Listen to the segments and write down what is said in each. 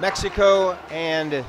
Mexico and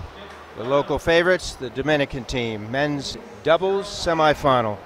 the local favorites, the Dominican team, men's doubles semifinal.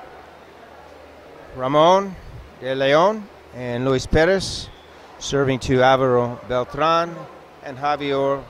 Ramon de Leon and Luis Perez serving to Alvaro Beltran and Javier,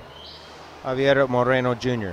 Javier Moreno Jr.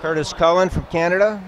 Curtis Cullen from Canada,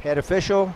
head official.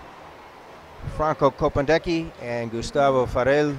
Franco Copandecchi and Gustavo Farel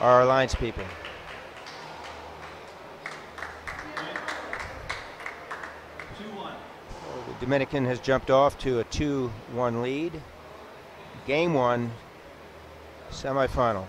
are alliance people. Dominican has jumped off to a 2 1 lead. Game one, semifinal.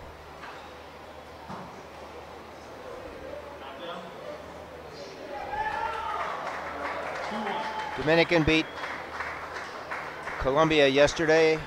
Dominican beat Colombia yesterday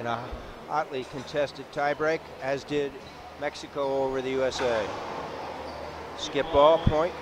in a hotly contested tiebreak, as did Mexico over the USA. Skip ball, point.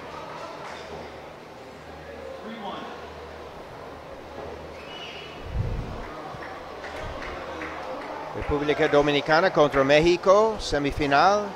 República Dominicana contra México, semifinal,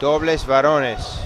dobles varones.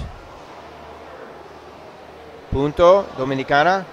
Punto, Dominicana.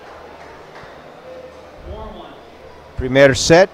Primer set,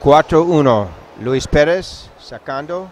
4-1. Luis Pérez sacando.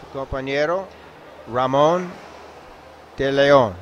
Su, compañero Ramón de León.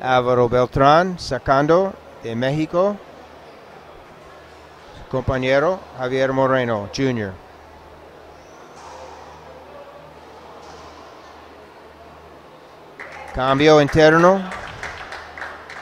Álvaro Beltrán sacando de México. Compañero Javier Moreno Jr. Cambio interno.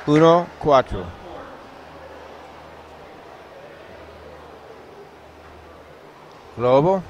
1-4. Globo.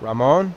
Ramón.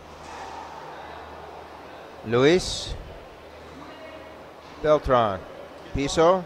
Luis. Beltran. Piso.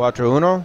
Cuatro uno.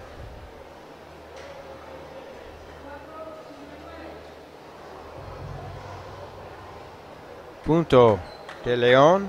Punto de León,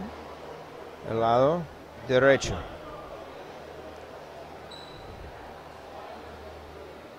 el lado derecho.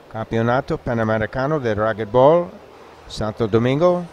Campeonato Panamericano de Racquetball, Santo Domingo,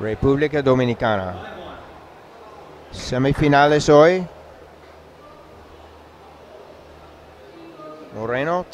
República Dominicana. Semifinales hoy.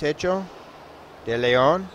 De León.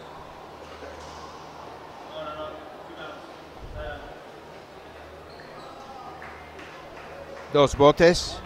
Dos botes.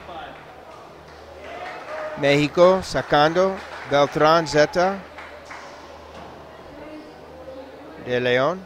México sacando. Beltrán Zeta. De León.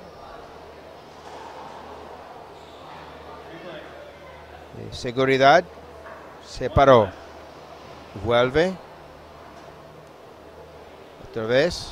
Eh, Seguridad. Se paró. Vuelve. Otra vez.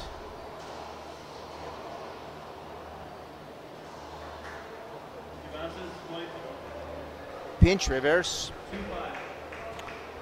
Pinch reverse.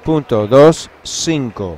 Punto dos cinco.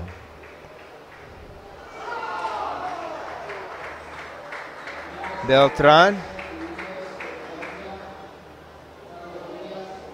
Beltrán.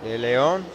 De León.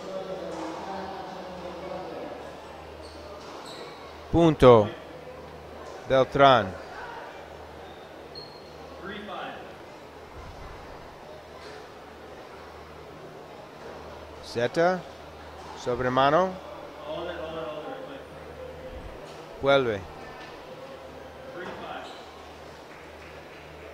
Punto. Beltrán. Zeta. Sobre mano. Vuelve.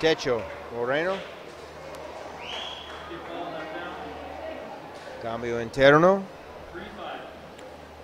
Techo. Moreno. Cambio interno.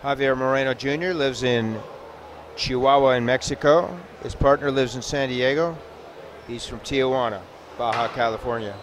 Javier Moreno Jr. lives in Chihuahua in Mexico. His partner lives in San Diego. He's from Tijuana, Baja California.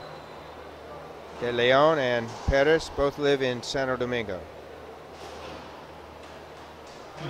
De Leon and Perez both live in Santo Domingo.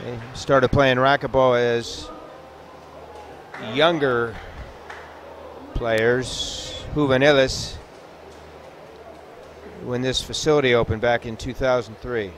They started playing racquetball as younger players, juveniles, when this facility opened back in 2003.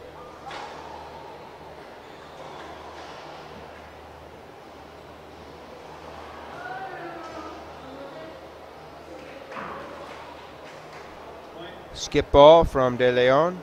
Skip ball from De Leon.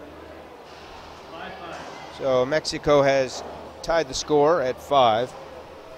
So Mexico has tied the score at five.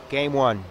Game one.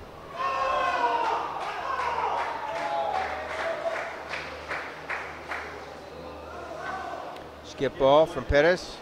Skip ball from Perez.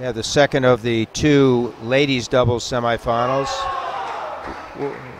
Yeah, the second of the two ladies doubles semifinals.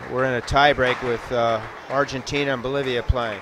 We're in a tiebreak with uh, Argentina and Bolivia playing.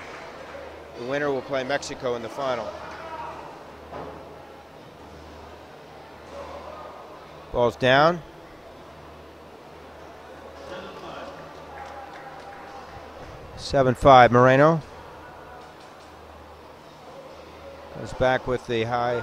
The winner will play Mexico in the final. Ball's down. Seven five Moreno. Goes back with the high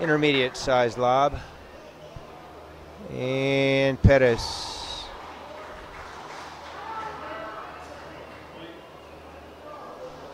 intermediate size lob. And Perez.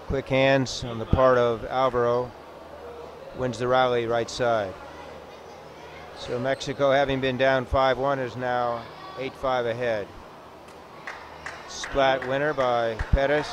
Quick hands on the part of Alvaro. Wins the rally right side. So Mexico having been down 5-1 is now 8-5 ahead splat winner by Perez.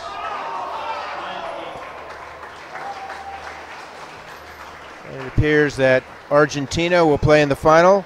And it appears that Argentina will play in the final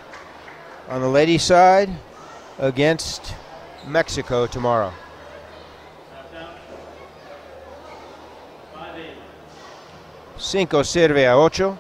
on the ladies' side against Mexico tomorrow. Cinco sirve a ocho.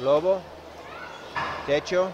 Lobo. Techo.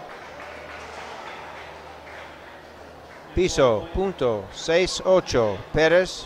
Piso, punto, 6-8, Pérez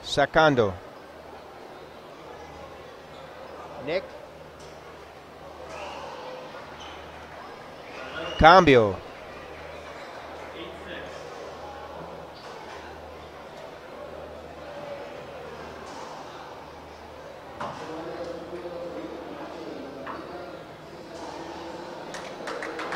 sacando. Nick. Cambio.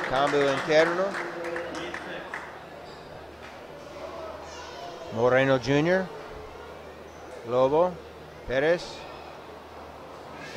Cambio interno. Moreno Jr., Lobo, Perez,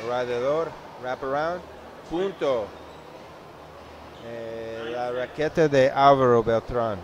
Radiador, wraparound, punto. Eh, la raqueta de Álvaro Beltrán.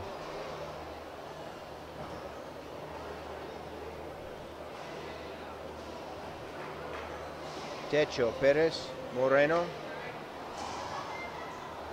Techo, Pérez, Moreno,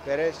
Pérez,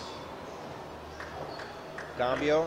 cambio,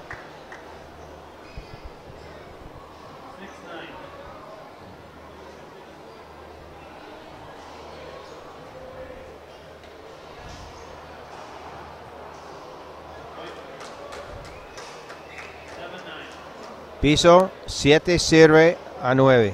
Piso 7 sirve a 9.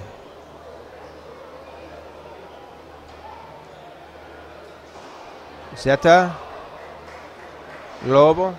Zeta. Lobo.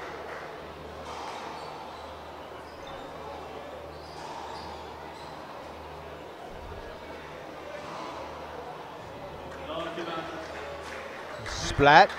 Splat.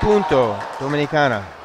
Punto. Dominicana.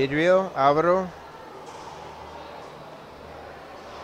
Vidrio, Álvaro.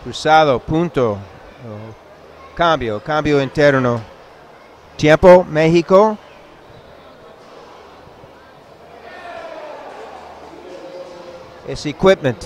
Cruzado, punto. Cambio, cambio interno. Tiempo, México. Es equipment.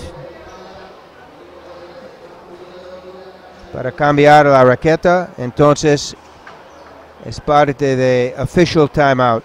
Para cambiar la raqueta, entonces es parte de official timeout.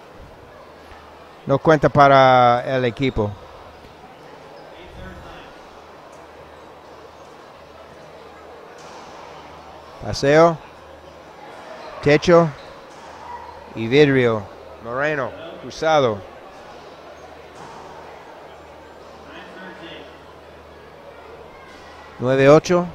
No cuenta para el equipo. Paseo, Techo y Vidrio. Moreno, Cruzado. Nueve ocho.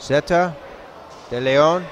Zeta. De León.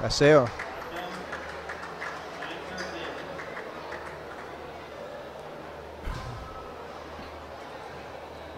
Paseo.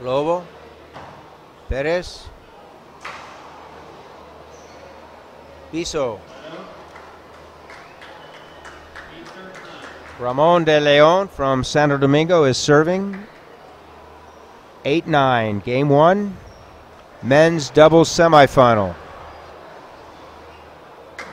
Lobo. Pérez. Piso. Ramon de Leon from Santo Domingo is serving. 8 9. Game one, men's doubles semifinal.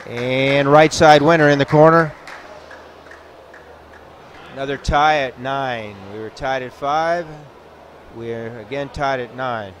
And right side winner in the corner. Another tie at 9. We were tied at 5. We're again tied at 9.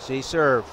See serve.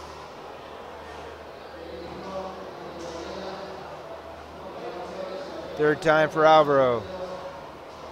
Third time for Alvaro.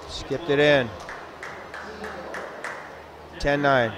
Skipped it in. 10 9.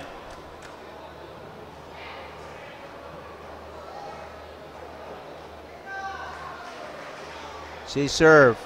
See serve.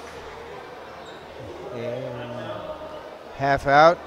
And half out.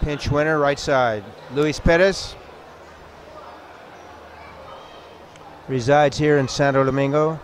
Pinch winner, right side. Luis Perez resides here in Santo Domingo.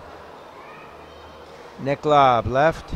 Nick Lob, left.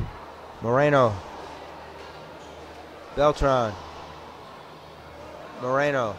Moreno. Beltran. Moreno.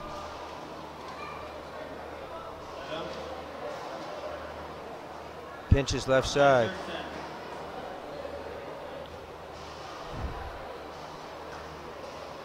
Pinches left side.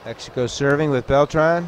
Mexico serving with Beltran.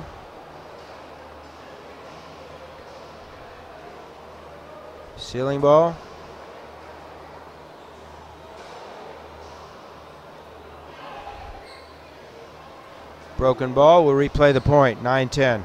Ceiling ball. Broken ball. We'll replay the point. 9 10.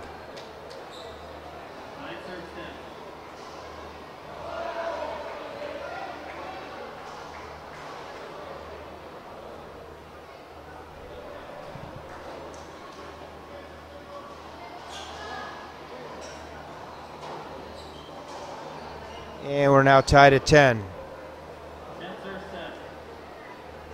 And we're now tied at 10.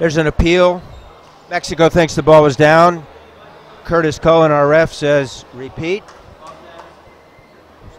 There's an appeal. Mexico thinks the ball was down. Curtis Cullen, our ref, says repeat.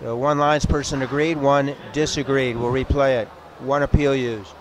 So one lines person agreed, one disagreed. We'll replay it. One appeal used.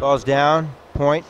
Ball's down, point.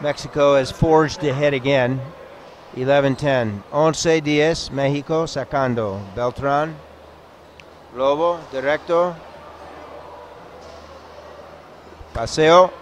Mexico has forged ahead again. 11-10. 11-10, Mexico sacando. Beltran, Lobo, directo. Paseo.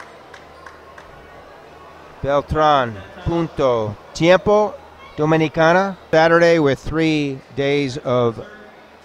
Beltran, punto. Tiempo, Dominicana. Saturday with three days of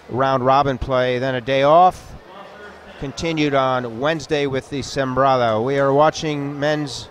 round robin play, then a day off. Continued on Wednesday with the Sembrado. We are watching men's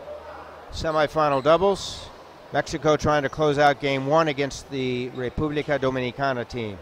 semifinal doubles. Mexico trying to close out game one against the República Dominicana team.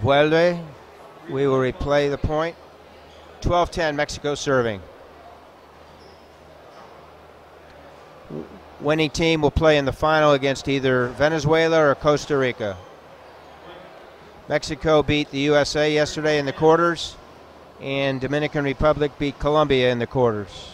Vuelve. We will replay the point. 12 10, Mexico serving. Winning team will play in the final against either Venezuela or Costa Rica. Mexico beat the USA yesterday in the quarters, and Dominican Republic beat Colombia in the quarters.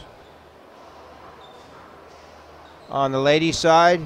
On the ladies' side,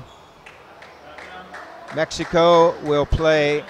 Mexico will play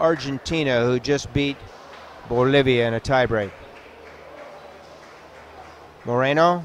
Argentina, who just beat Bolivia in a tiebreak. Moreno,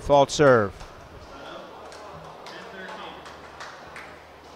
fault serve.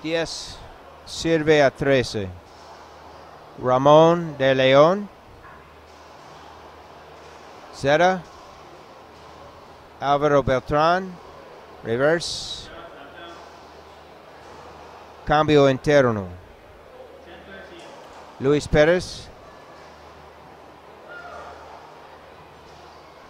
Diaz sirve a 13. Ramon de Leon. Zeta. Alvaro Beltran. Reverse. Cambio interno. Luis Perez.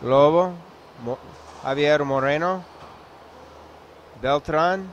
Lobo. Javier Moreno. Beltran.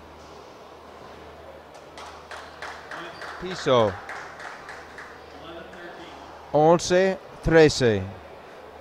Piso. 11-13.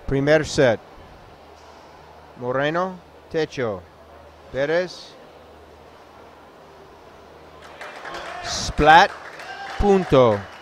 Primer set. Moreno, Techo. Perez. Splat. punto.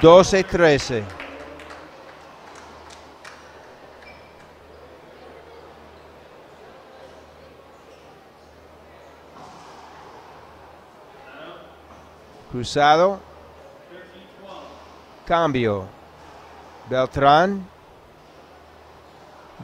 12-13. Cruzado. Cambio. Beltrán.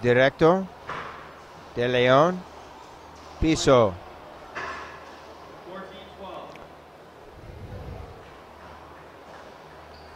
Directo. De León. Piso.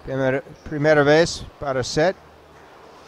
Primer- primera vez para set.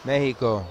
México.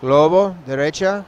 Globo, derecha.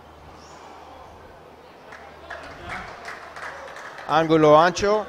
Ángulo ancho.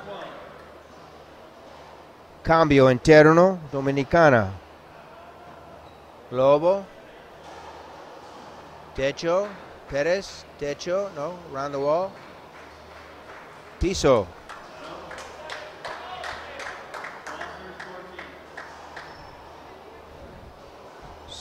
Cambio interno, Dominicana. Globo. Techo. Pérez. Techo. No. Around the wall. Piso.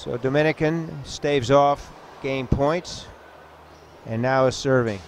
So Dominican staves off game points and now is serving.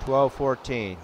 12 14.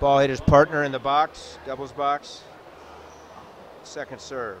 Ball hit his partner in the box, doubles box. Second serve.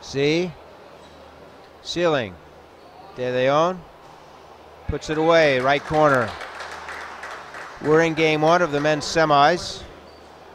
See? Ceiling. De Leon puts it away, right corner. We're in game one of the men's semis,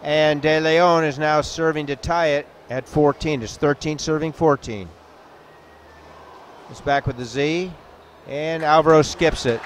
and De Leon is now serving to tie it at 14. It's 13 serving 14. It's back with the Z, and Alvaro skips it.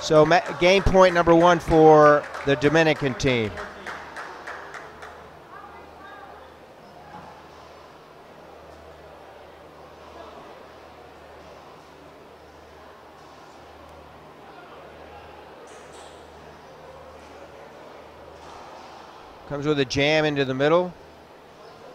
So game point number one for the Dominican team. Comes with a jam into the middle.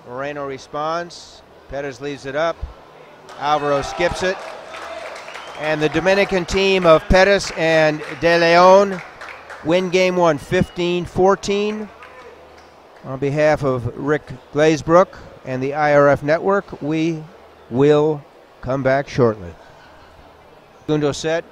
Moreno responds. Perez leaves it up. Alvaro skips it. And the Dominican team of Perez and De Leon win game one 15 14. On behalf of Rick Glazebrook and the IRF network, we will come back shortly. Segundo set,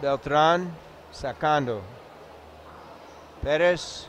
Beltran sacando. Perez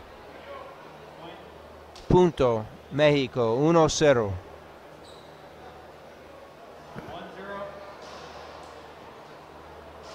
punto México 1-0.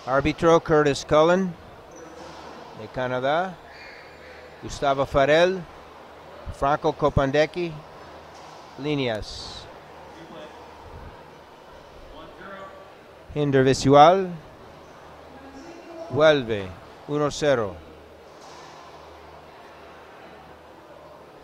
Árbitro Curtis Cullen de Canadá. Gustavo Farel, Franco Copandecki, líneas. Hinder visual. Vuelve 1-0.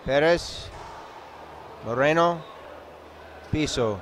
Pérez, Moreno, piso.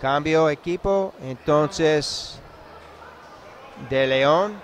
Cambio equipo, entonces De León.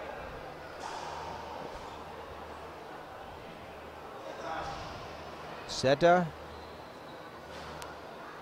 Zeta,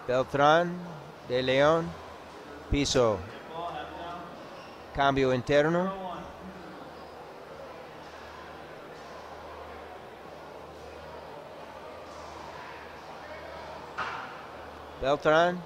Beltrán, De León, piso. Cambio interno. Beltrán.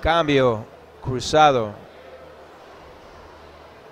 Cambio cruzado.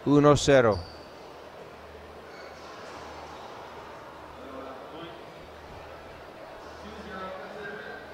1-0.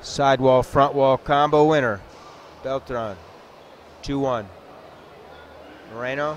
Sidewall, front wall combo winner. Beltran. 2 1. Moreno.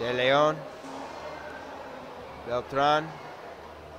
De Leon. Beltran.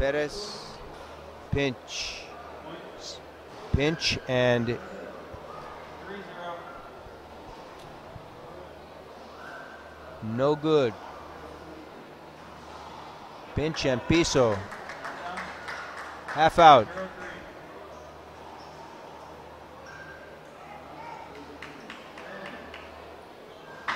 Perez. Pinch. Pinch and no good. Pinch and piso. Half out.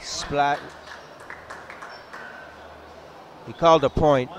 Splat. He called a point,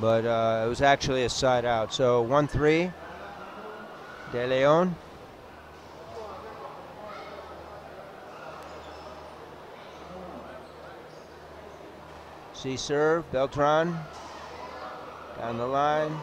but uh, it was actually a side out. So 1 3. De Leon. C serve, Beltran. Down the line.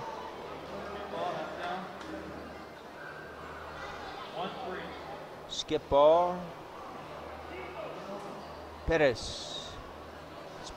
Skip ball. Perez.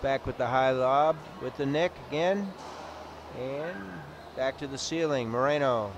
Back with the high lob with the nick again. And back to the ceiling. Moreno.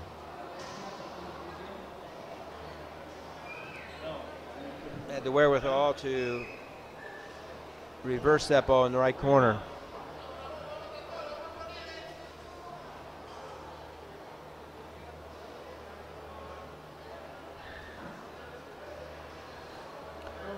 Had the wherewithal to reverse that ball in the right corner.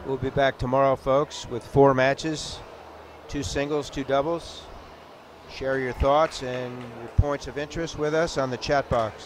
We'll be back tomorrow, folks, with four matches two singles, two doubles. Share your thoughts and your points of interest with us on the chat box.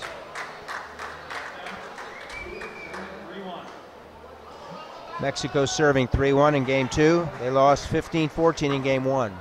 Mexico serving 3 1 in game two. They lost 15 14 in game one.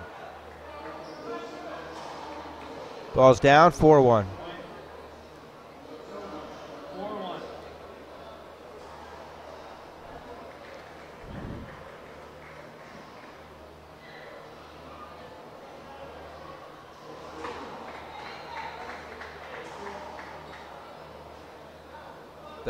Ball's down 4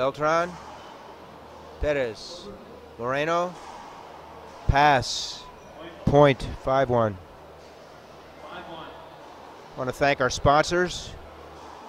Beltran, Perez, Moreno, pass, point, 5-1. Want to thank our sponsors,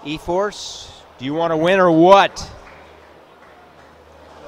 eForce. Do you want to win or what?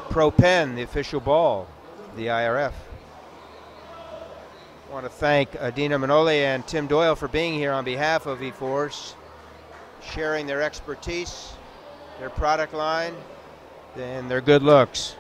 ProPen, the official ball, the IRF. want to thank Adina Manoli and Tim Doyle for being here on behalf of eForce, sharing their expertise, their product line, and their good looks.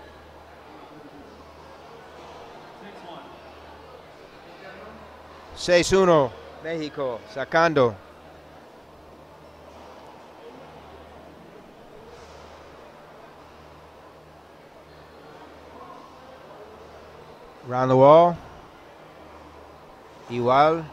Seis uno, Mexico, sacando. Round the wall. Igual.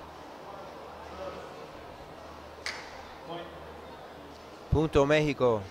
Punto México.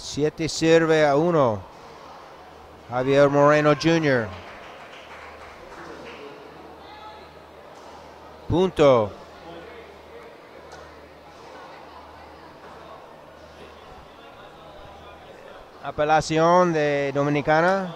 7 sirve a 1. Javier Moreno Jr. Punto. Apelación de Dominicana.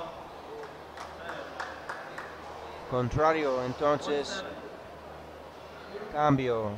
Contrario, entonces cambio.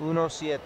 1-7.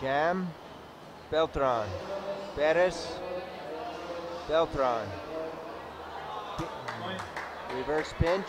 Jam, Beltran, Perez, Beltran. Reverse pinch.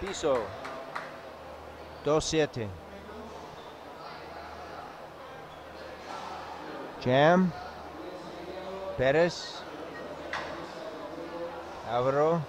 Piso. 2-7. Jam. Perez. Alvaro.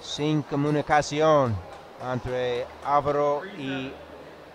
Sin comunicación entre Álvaro y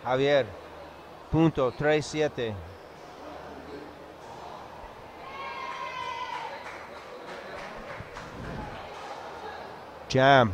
Javier. Punto 3-7. Jam.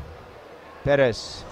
Perez.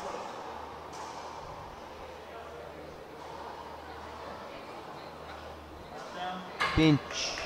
Pinch.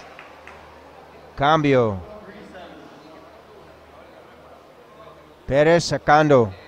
Cambio. Perez sacando.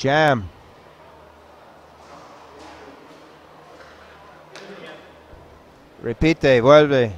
Jam. Repite, vuelve.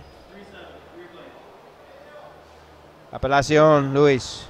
Apelación, Luis.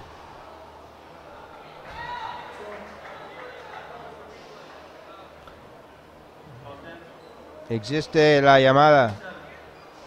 Existe la llamada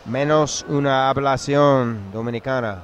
menos una apelación dominicana.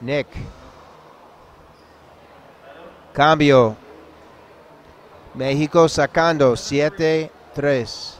Nick. Cambio. México sacando 7-3.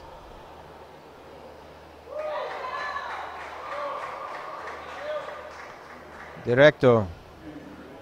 Directo.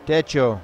Techo.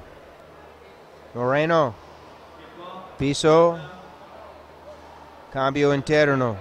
Moreno. Piso. Cambio interno.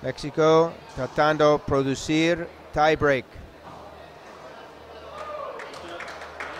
México tratando producir tie break.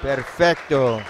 Perfecto.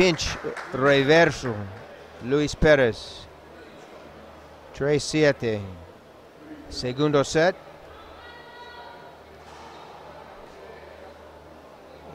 Pinch reverso. Luis Perez. 3-7. Segundo set.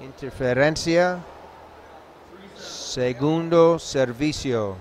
Interferencia. Segundo servicio.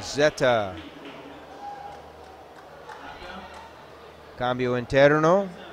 Zeta. Cambio interno.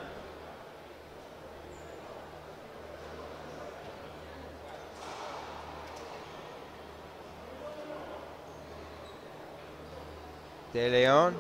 De León.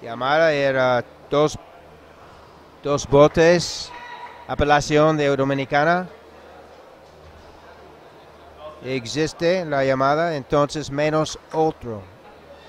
Llamada era dos, dos botes, apelación de Dominicana. Existe la llamada, entonces menos otro,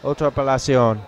otra apelación.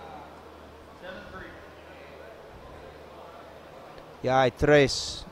Ya hay tres,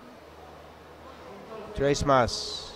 tres más.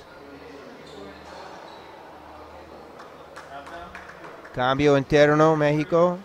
Cambio interno, México.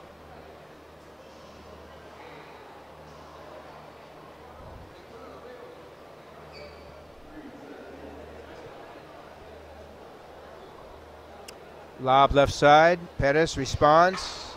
Lob left side. Perez responds.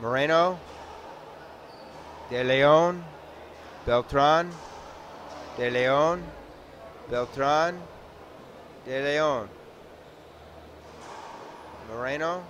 Moreno. De Leon. Beltran. De Leon. Beltran. De Leon. Moreno.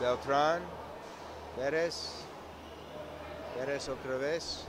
Beltran. Perez. Perez otra vez.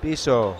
Piso.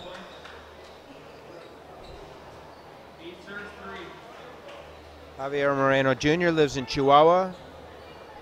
Javier Moreno Jr. lives in Chihuahua,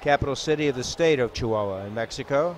capital city of the state of Chihuahua in Mexico.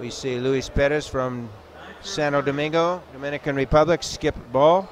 We see Luis Perez from Santo Domingo, Dominican Republic, skip ball.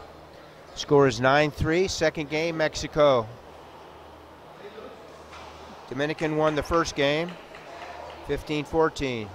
Score is 9 3. Second game, Mexico. Dominican won the first game, 15 14.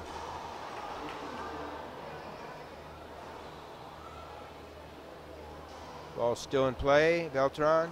Ball still in play. Beltran.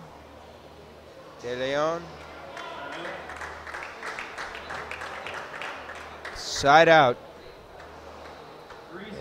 De Leon. Side out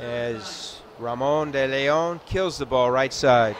as Ramon De Leon kills the ball right side.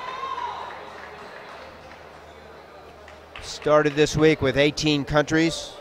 Started this week with 18 countries.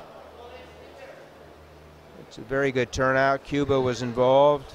It's a very good turnout. Cuba was involved.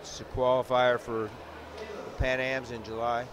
It's a qualifier for the Pan Ams in July.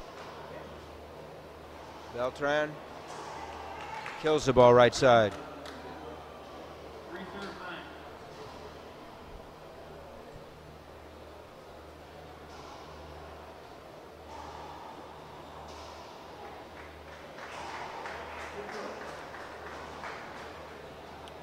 Beltran kills the ball right side.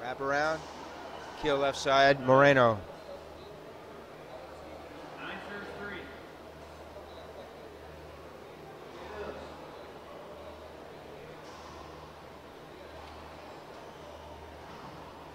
Wrap around, kill left side, Moreno.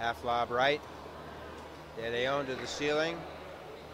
Half lob right. De Leon to the ceiling.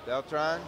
Beltran.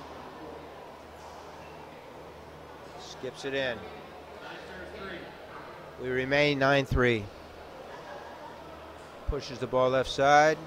Skips it in. We remain 9 3. Pushes the ball left side.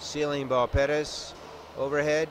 Ceiling ball Perez. Overhead.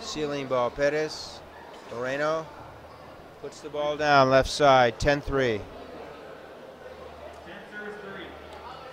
Ceiling ball Perez. Moreno. Puts the ball down left side. 10 3. 10-3.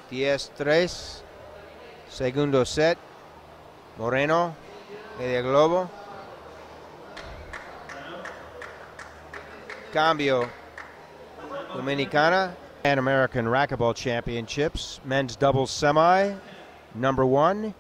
Diez tres. Segundo set. Moreno, media globo. Cambio. Dominicana. Pan American Racquetball Championships. Men's doubles semi. Number one.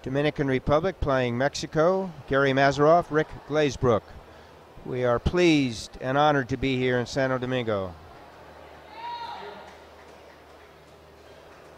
Dominican Republic playing Mexico. Gary Mazaroff, Rick Glazebrook. We are pleased and honored to be here in Santo Domingo.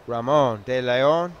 Ramon de Leon.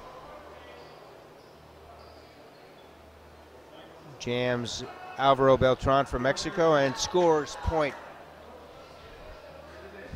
Jams Alvaro Beltran from Mexico and scores point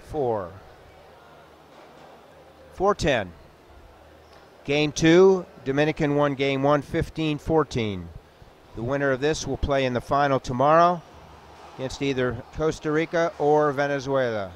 four. 410. Game two, Dominican won game one 15 14. The winner of this will play in the final tomorrow. against either Costa Rica or Venezuela.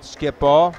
Skip ball.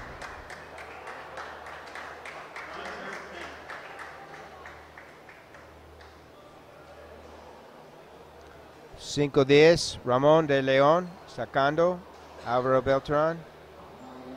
Cinco diez, Ramón de León sacando, Álvaro Beltrán,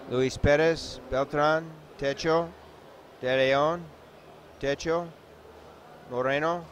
Luis Pérez, Beltrán, Techo, de León, Techo, Moreno,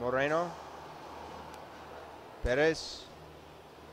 Moreno, Pérez,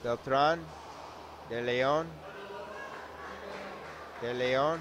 Beltrán, de León, de León,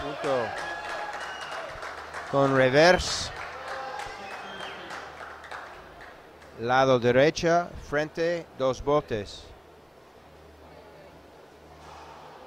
punto. Con reverse, lado derecha, frente, dos botes.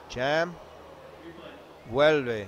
Jam, vuelve.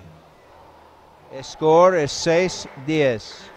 Score es 6-10.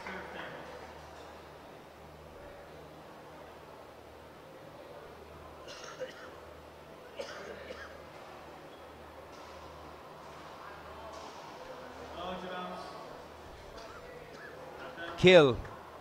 Kill,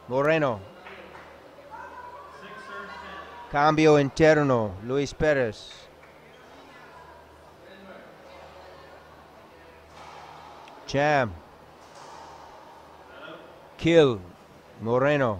Moreno. Cambio interno, Luis Pérez. Jam. Kill, Moreno.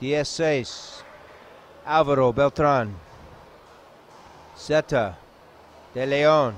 16. Álvaro Beltrán. Zeta. De León.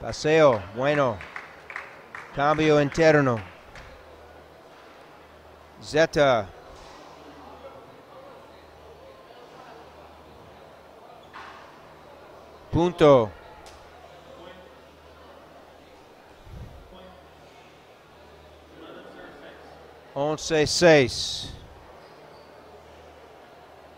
Paseo, bueno. Cambio interno. Zeta. Punto. Once seis.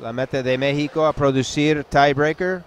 La meta de México a producir tiebreaker.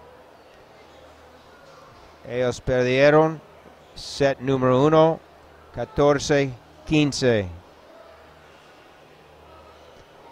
Ellos perdieron set número uno, 14-15.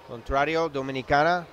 Contrario, Dominicana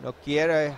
no quiere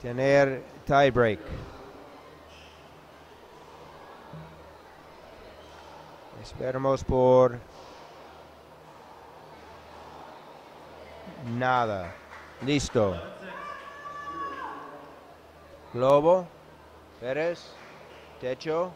tener tiebreak. Esperamos por nada. Listo. Globo, Pérez, Techo,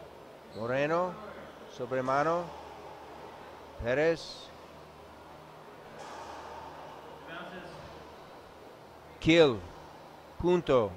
Moreno, Sobremano, Pérez, Kill, punto.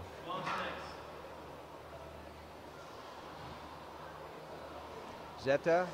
Zeta,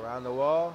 around the wall.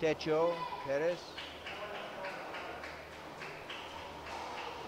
Techo, Perez.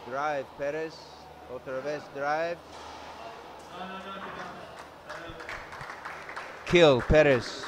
Drive, Perez. Otra vez drive. Kill, Perez.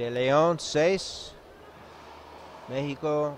De León, 6. México,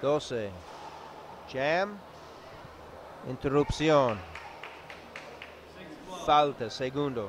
12. Jam. Interrupción. Falta, segundo.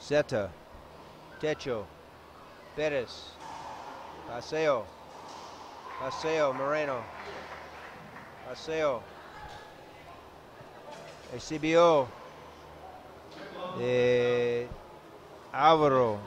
Zeta. Techo. Pérez. Paseo. Paseo, Moreno. Paseo. Exhibió. De Álvaro.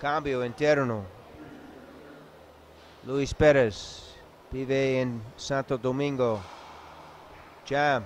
Cambio interno. Luis Pérez. Vive en Santo Domingo. Jam.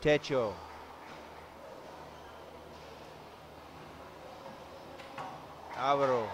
Techo. Álvaro.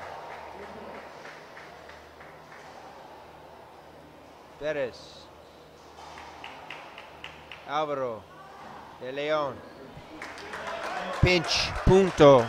Pérez. Álvaro. De León. Pinch. Punto.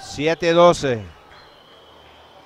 7-12.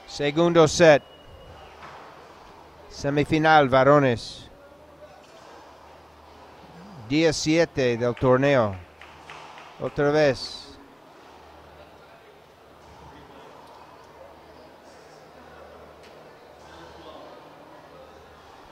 Segundo set. Semifinal, varones. Día 7 del torneo. Otra vez.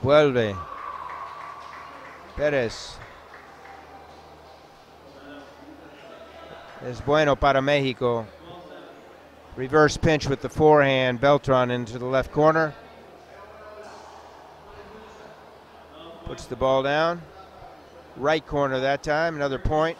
Vuelve. Pérez. Es bueno para Mexico. Reverse pinch with the forehand. Beltran into the left corner. Puts the ball down. Right corner that time. Another point.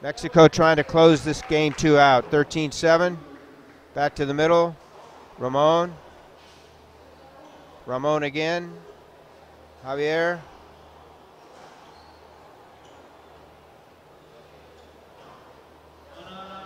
Mexico trying to close this game two out. 13 7. Back to the middle. Ramon. Ramon again. Javier.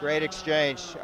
Great exchange.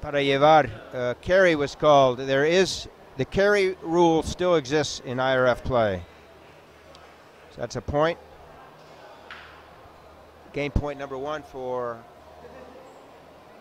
Para llevar, uh, carry was called. There is the carry rule still exists in IRF play. So that's a point. Game point number one for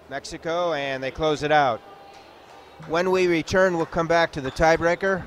Mexico, and they close it out. When we return, we'll come back to the tiebreaker.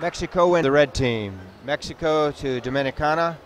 Mexico win the red team. Mexico to Dominicana.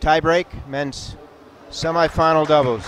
Tiebreak, men's semifinal doubles.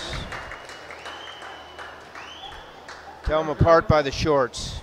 Tell them apart by the shorts.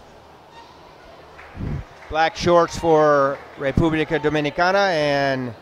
Black shorts for República Dominicana and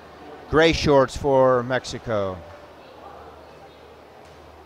gray shorts for Mexico.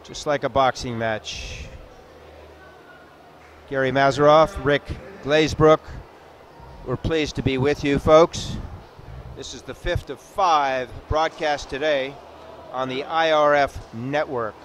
Just like a boxing match. Gary Mazeroff, Rick Glazebrook, we're pleased to be with you, folks. This is the fifth of five broadcast today on the IRF network.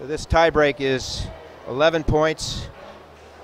So this tiebreak is 11 points,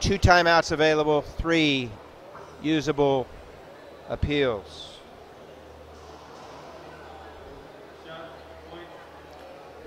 two timeouts available, three usable appeals.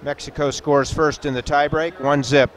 Mexico scores first in the tiebreak, one zip.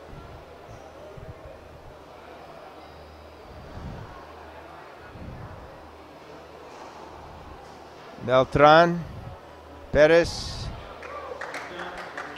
Beltran, Perez,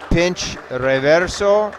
pinch, reverso,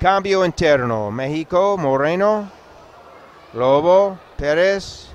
cambio interno, Mexico, Moreno, Lobo, Perez,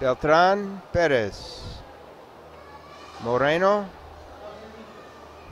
Beltran, Perez, Moreno,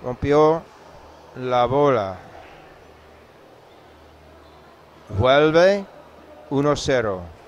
rompió la bola. Vuelve 1-0.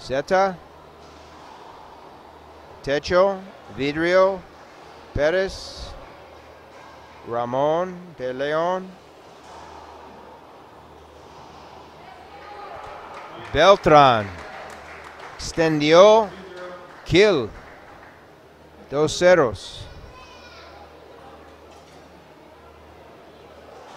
Zeta, Techo, Vidrio, Perez, Ramon de Leon, Beltran, extendió, kill, dos ceros.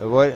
Voy-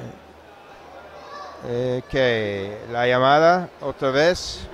Ok, la llamada otra vez.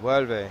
Vuelve.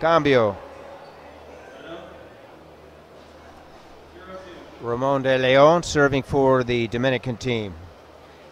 Cambio. Ramon de Leon serving for the Dominican team.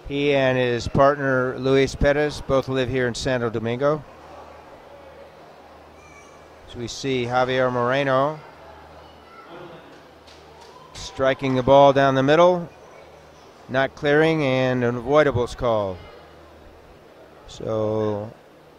He and his partner Luis Perez both live here in Santo Domingo. So we see Javier Moreno striking the ball down the middle, not clearing, and an avoidable's called. So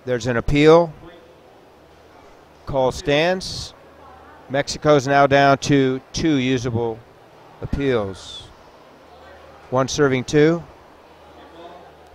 there's an appeal. Call stands. Mexico's now down to two usable appeals. One serving two.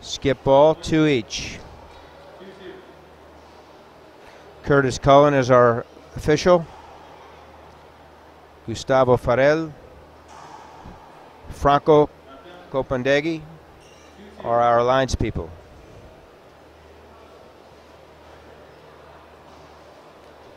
Skip ball, two each. Curtis Cullen is our official. Gustavo Farel, Franco Copandegui are our alliance people.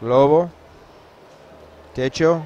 Globo, Techo,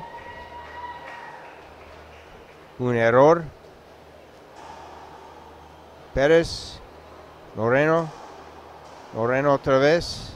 un error, Pérez, Moreno, Moreno otra vez.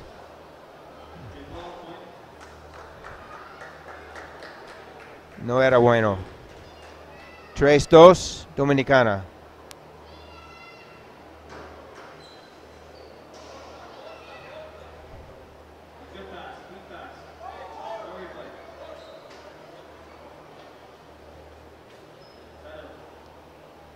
No era bueno. 3-2, Dominicana.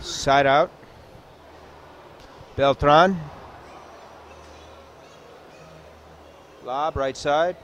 Side out. Beltran. Lob, right side.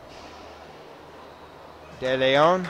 De Leon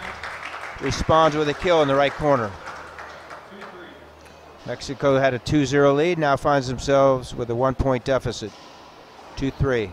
responds with a kill in the right corner. Mexico had a 2 0 lead, now finds themselves with a one point deficit. 2 3.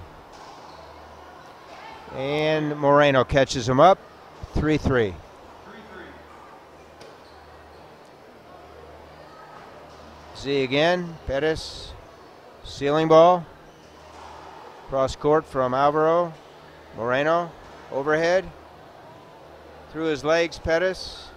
And Moreno catches him up. 3 3. Z again. Perez. Ceiling ball. Cross court from Alvaro. Moreno. Overhead. Through his legs, Perez.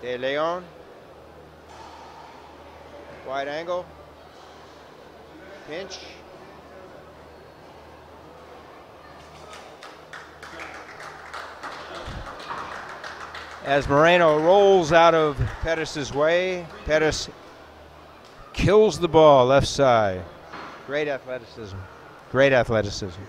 De Leon. Wide angle. Pinch. As Moreno rolls out of Pettis' way, Pettis kills the ball left side. Great athleticism. Great athleticism.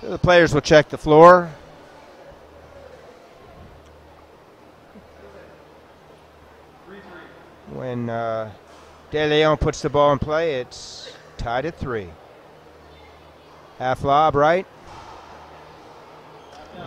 So the players will check the floor. When uh, De Leon puts the ball in play, it's tied at three. Half lob right.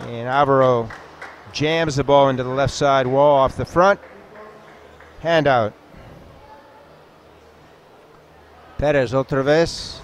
And Alvaro jams the ball into the left side wall off the front. Handout. Perez otra vez.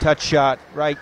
Touch shot right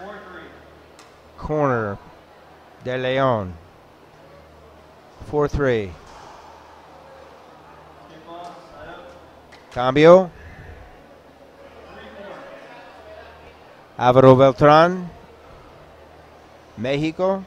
corner. De Leon. 4 3. Cambio. Alvaro Beltran. Mexico.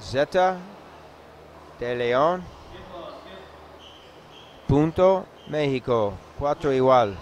Zeta. De Leon. Punto. México. 4 igual.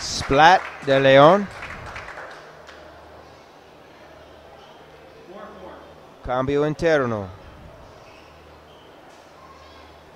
Splat de León. Cambio interno.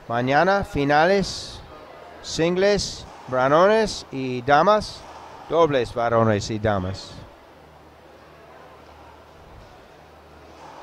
Mañana finales, singles, varones y damas, dobles varones y damas.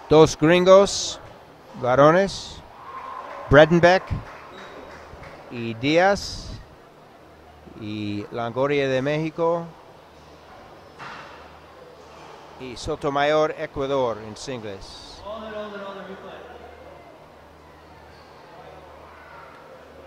Dos gringos, varones, Bredenbeck y Díaz y Langoria de México y Sotomayor Ecuador en singles.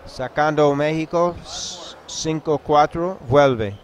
Sacando México 5-4, vuelve.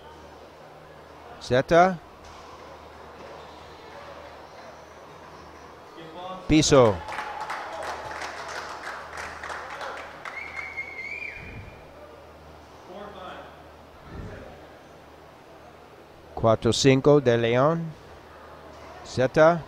Z. Piso. Cuatro cinco de León. Z.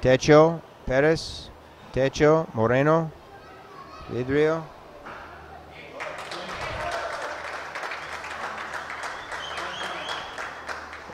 Techo. Pérez. Techo. Moreno. Vidrio.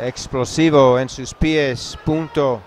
Explosivo en sus pies. Punto.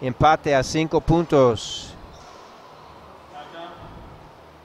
Empate a cinco puntos.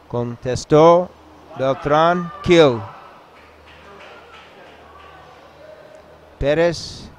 Contestó Beltrán. Kill. Pérez.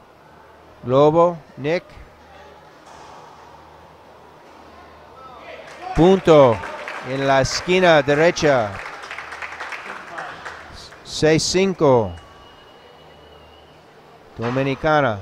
Lobo. Nick. Punto en la esquina derecha. 6-5. Dominicana.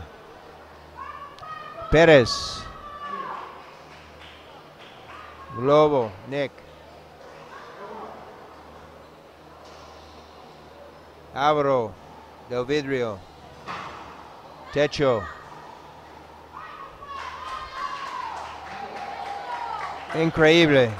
Pérez. Globo. Nick. Abro. Del Vidrio. Techo. Increíble.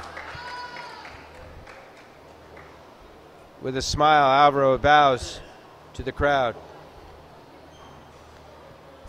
With a smile, Alvaro bows to the crowd.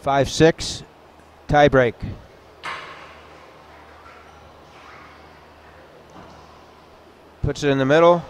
5 6, tie break. Puts it in the middle.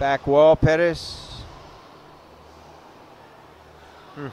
Back wall, Pettis. Hmm.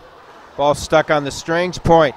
Ball stuck on the strings, point.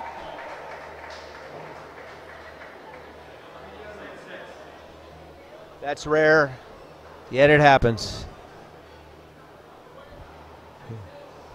That's rare, yet it happens.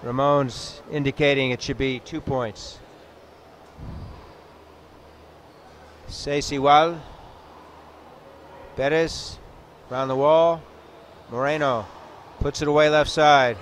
Ramon's indicating it should be two points. Seis igual. Perez around the wall. Moreno puts it away left side.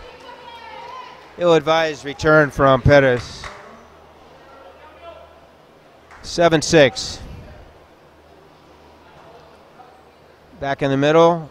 Ill advised return from Perez. 7 6. Back in the middle.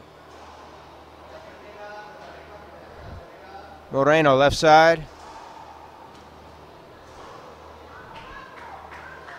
Moreno left side.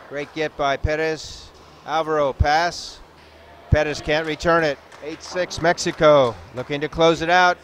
Great get by Perez. Alvaro pass. Perez can't return it. 8 6 Mexico looking to close it out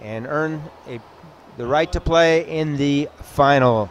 and earn a, the right to play in the final.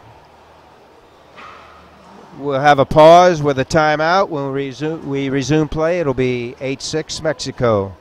We'll have a pause with a timeout. When we resume, we resume play, it'll be 8 6 Mexico.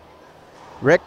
Rick?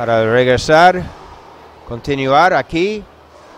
Para regresar, continuar aquí,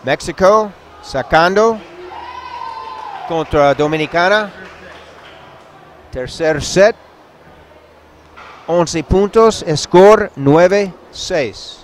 México sacando contra Dominicana. Tercer set, 11 puntos, score 9-6.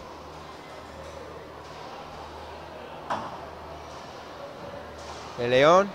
El León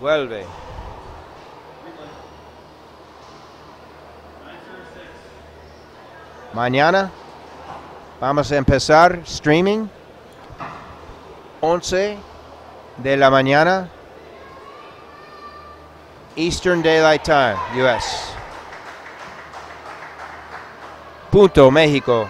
vuelve. Mañana vamos a empezar streaming 11 de la mañana Eastern Daylight Time, US. Punto, Mexico.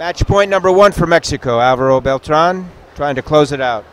Match point number one for Mexico. Alvaro Beltran trying to close it out.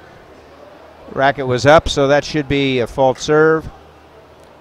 Racket was up, so that should be a fault serve.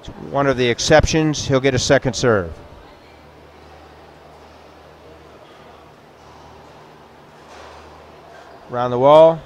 It's one of the exceptions. He'll get a second serve. Around the wall.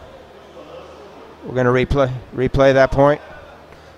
We're going to replay replay that point.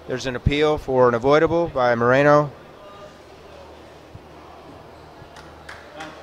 There's an appeal for an avoidable by Moreno.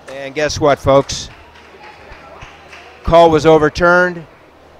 And guess what, folks? Call was overturned.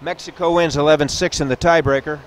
Mexico wins 11 6 in the tiebreaker.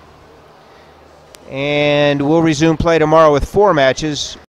And we'll resume play tomorrow with four matches.